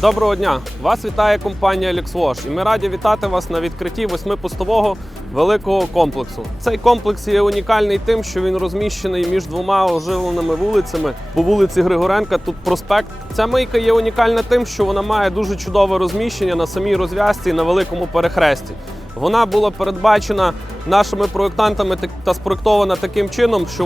Доброго дня! Вас вітає компанія LexWash і ми раді вітати вас на відкритті восьмипустового великого комплексу. Цей комплекс є унікальний тим, що він розміщений між двома оживленими вулицями по вулиці Григоренка. Тут проспект. Ця мийка є унікальна тим, що вона має дуже чудове розміщення на самій розв'язці і на великому перехресті. Вона була передбачена нашими проєктантами та спроєктована таким чином, що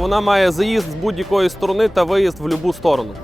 вона має заїзд з будь-якої сторони та виїзд в будь-яку сторону.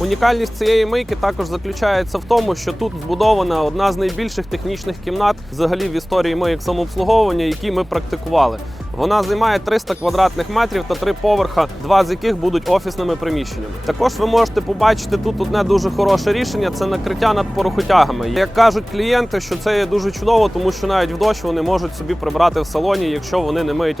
Унікальність цієї мийки також заключається в тому, що тут збудована одна з найбільших технічних кімнат взагалі в історії мийок самообслуговування, які ми практикували. Вона займає 300 квадратних метрів та три поверха, два з яких будуть офісними приміщеннями. Також ви можете побачити тут одне дуже хороше рішення це накриття над порохотягами. Як кажуть клієнти, що це є дуже чудово, тому що навіть в дощ вони можуть собі прибрати в салоні, якщо вони не миють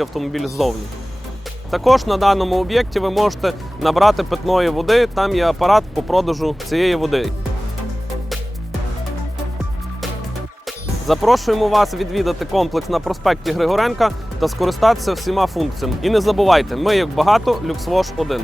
автомобіль ззовні. Також на даному об'єкті ви можете набрати питної води. Там є апарат по продажу цієї води. Запрошуємо вас відвідати комплекс на проспекті Григоренка та скористатися всіма функціями. І не забувайте, ми як багато, люксвош 1.